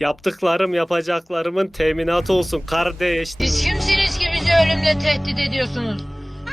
Yaptıklarım yapacaklarımın teminatı olsun kardeş. Siz kimsiniz ki bizi ölümle tehdit ediyorsunuz?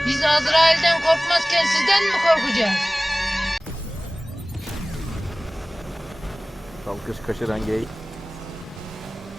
Biz Azrail'den korkmazken sizden mi korkacağız? Kalkış kaşıran gay.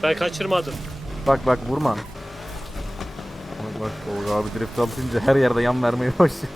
Ben kaçırmadım. Bak bak vurma. Bak bak Tolga abi drift atınca her yerde yan vermeye başlıyor.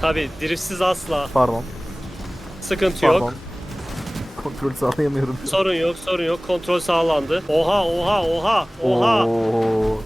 Tabi driftsiz asla. Pardon. Sıkıntı Pardon. yok. Kontrol sağlayamıyorum. Sorun yok sorun yok. Kontrol sağlandı. Oha oha oha oha. Oo.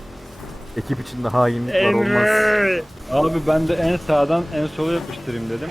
Ekip içinde hainlik var olmaz. Emre. Abi ben de en sağdan en sola yapıştırayım dedim.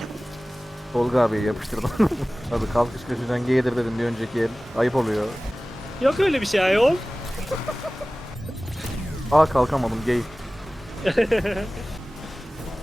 Tolga abiye yapıştırdım. Abi kalkış kaşıran gaydir dedim bir önceki el. Ayıp oluyor. Yok öyle bir şey ayol. Aa kalkamadım gay.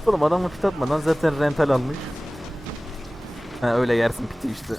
Oğlum adamı fit atmadan zaten rental almış. Ha öyle yersin piti işte.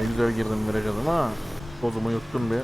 Ne güzel girdim viraja ama tozumu yuttum bir.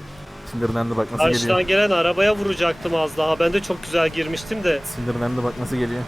Sinirlendi bak nasıl Karşıdan geliyor. gelen arabaya vuracaktım az daha. Ben de çok güzel girmiştim de. Sinirlendi bak nasıl geliyor.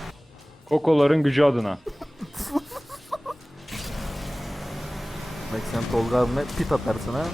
Kokoların gücü adına. Bak sen Tolga abime pit atarsın ha.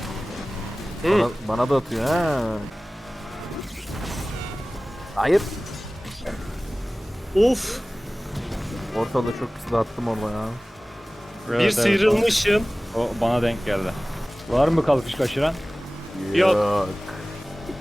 Hı. Bana, bana da atıyor ha. Hayır. Uf. Ortalığı çok pis dağıttım orada ya. Bir Evet, evet, sıyrılmışım. O, o bana denk geldi. Var mı kalkış kaçıran? Yok.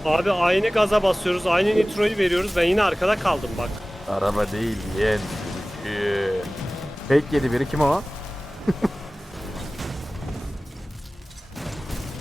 Abi aynı gaza basıyoruz. Aynı nitroyu veriyoruz. Ben yine arkada kaldım bak. Araba değil yeğen. sürücü. Fake yedi biri kim o?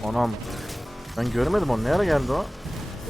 Anam. Ben görmedim onu. Ne ara geldi o?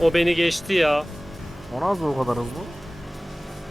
O beni geçti ya. O nasıl o kadar hızlı?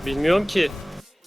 Bilmiyorum ki.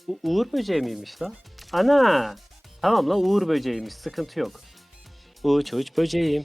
Bu Uğur böceği miymiş la? Ana. Tamam la Uğur böceğiymiş. Sıkıntı yok. Uç uç böceğim.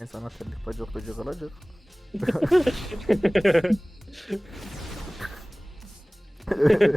Ben sana terlik bacak bacak alacak.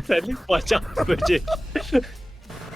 Terlik bacak böcek.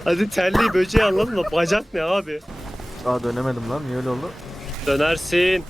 Hadi terliği böceği anladın mı? Bacak ne abi? Aa dönemedim lan. Niye öyle oldu? Dönersin.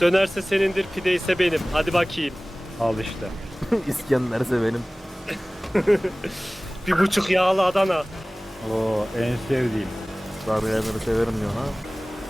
Dönerse senindir pide ise benim. Hadi bakayım. Al işte. İskenderse benim. Bir buçuk yağlı Adana. Oo en sevdiğim. Darbeyenleri severim diyor ha.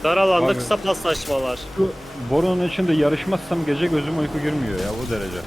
Dar alanda Abi. kısa paslaşmalar. Şu borunun içinde yarışmazsam gece gözüm uyku girmiyor ya bu derece.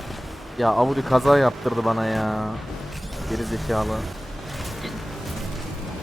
Ya Audi kaza yaptırdı bana ya. Geri zekalı.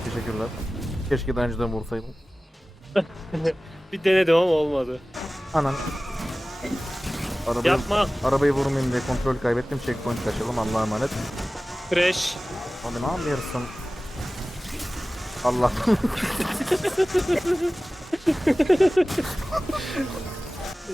Teşekkürler. Keşke daha önceden vursaydım. Bir denedim ama olmadı. Anan. Arabayı, Yapma. arabayı vurmayayım diye kontrol kaybettim. Checkpoint kaçalım Allah'a emanet. Crash. Abi ne yapıyorsun? Allah.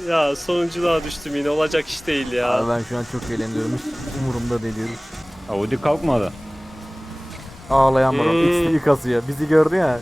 Ya sonunculuğa düştüm yine. Olacak iş değil ya. Abi ben şu an çok eğleniyorum. Umurumda değil. diyoruz. Audi kalkmadı. Ağlayan bana. Hmm. XP kasıyor. Bizi gördü ya.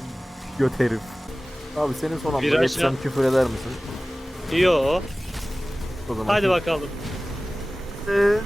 Göt herif. Abi senin son anda Viraj geçsem küfür eder misin? Yo. O zaman Hadi bakalım. Ee,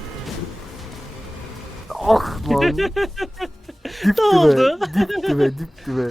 Ah lan. dip Ne dibe, oldu? dip dibe, dip dibe.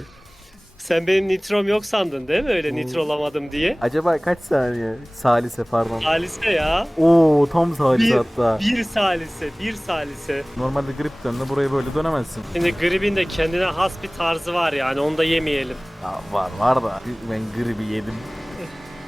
Sen benim nitrom yok sandın değil mi? Öyle Oo. nitrolamadım diye. Acaba kaç saniye? Salise pardon. Salise ya. Oo tam salise Bir, hatta. bir salise, bir salise. Normalde grip dönme burayı böyle dönemezsin. Şimdi gribin de kendine has bir tarzı var yani onu da yemeyelim. Ya var var da. Ben gribi yedim.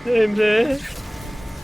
Emre.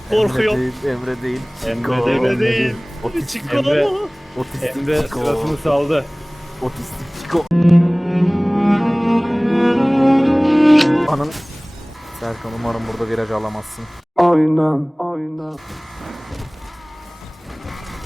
Korkuyorum. Emre değil, Emre değil. Emre Chico. değil, Emre değil. Otistik, Chico. Emre. otistik Emre Chico. sırasını saldı. Otistik Chico. Anın. Serkan umarım burada viraj alamazsın.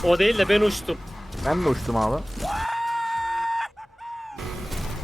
O değil de ben uçtum. Ben de uçtum abi.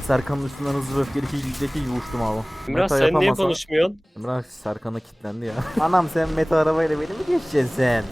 Serkan'ın üstünden hızlı ve öfkeli hildeki gibi uçtum abi. Emrah Meta sen niye yapamasa- konuşmuyorsun? Emrah Serkan'a kilitlendi ya. Anam sen meta arabayla beni mi geçeceksin sen?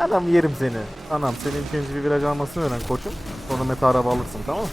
Anam yerim seni. Anam senin ilk önce bir viraj almasını öğren koçum. Sonra meta araba alırsın tamam mı?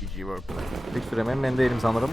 GG work. Tek süremeyen ben değilim sanırım.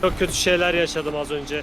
Çok kötü şeyler yaşadım az önce.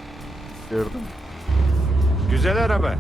Gördüm. Güzel araba.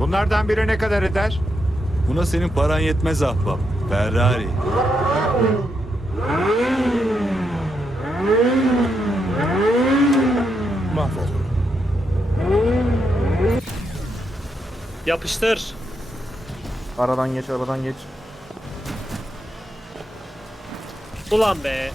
Bunlardan biri ne kadar eder? Buna senin paran yetmez ahbap. Ferrari. Yapıştır. Aradan geç aradan geç. Ulan be.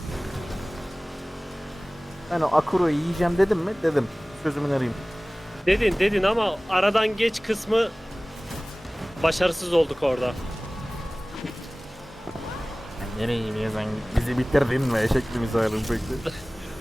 Ben o Akuro'yu yiyeceğim dedim mi? Dedim. Sözümün arayayım. Dedin dedin ama aradan geç kısmı başarısız olduk orada. Nereye gidiyorsun? Bizi bitirdin mi? Eşekli misalim peki.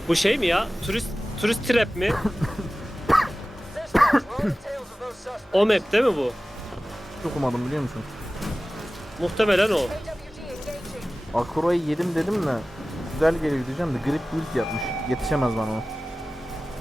Bu şey mi ya? Turist turist trap mi? o map değil mi bu? Çok okumadım biliyor musun? Muhtemelen o. Akuro'yu yedim dedim de güzel geliyor diyeceğim de grip build yapmış. Yetişemez bana o.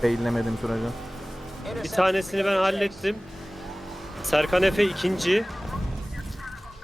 Faillemedim sürece. Bir tanesini ben hallettim. Serkan Efe ikinci.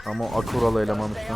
Ama o Akuro'lu eleman işte.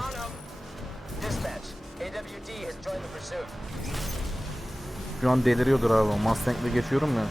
Şu an deliriyordur abi. Mustang'le geçiyorum ya.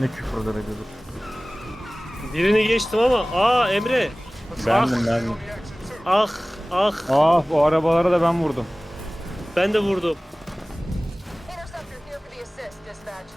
Ne küfürler ediyordur. Birini geçtim ama aa Emre. Bendim bendim. Ah ah Ah o arabalara da ben vurdum. ben de vurdum. Interceptor here for the assist, dispatch.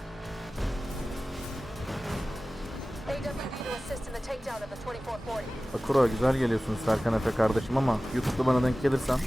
AWD to assist in the takedown of the 2440. Akuro güzel geliyorsun Serkan Efe kardeşim ama YouTube'da bana denk gelirsen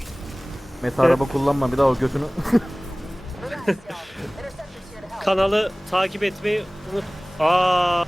Meta araba kullanma bir daha o götünü Relax, y'all. Interceptor's here to help. Kanalı takip etmeyi unut. Aa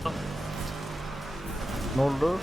Ne oldu?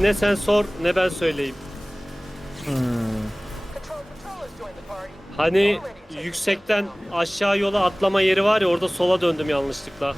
ne sen sor ne ben söyleyeyim. Hmm. Hani yüksekten aşağı yola atlama yeri var ya orada sola döndüm yanlışlıkla.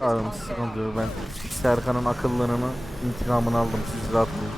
Abi sıkıntı yok ben Serkan'ın akıllılığını intikamını aldım siz rahat olun.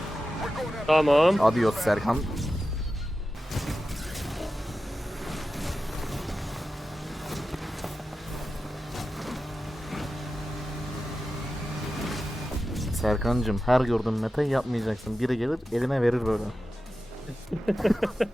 Tamam. Adios Serkan. Serkancım her gördüğün metayı yapmayacaksın. Biri gelir eline verir böyle.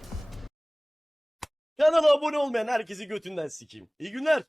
Kanala abone olmayan herkesi götünden sikeyim. İyi günler.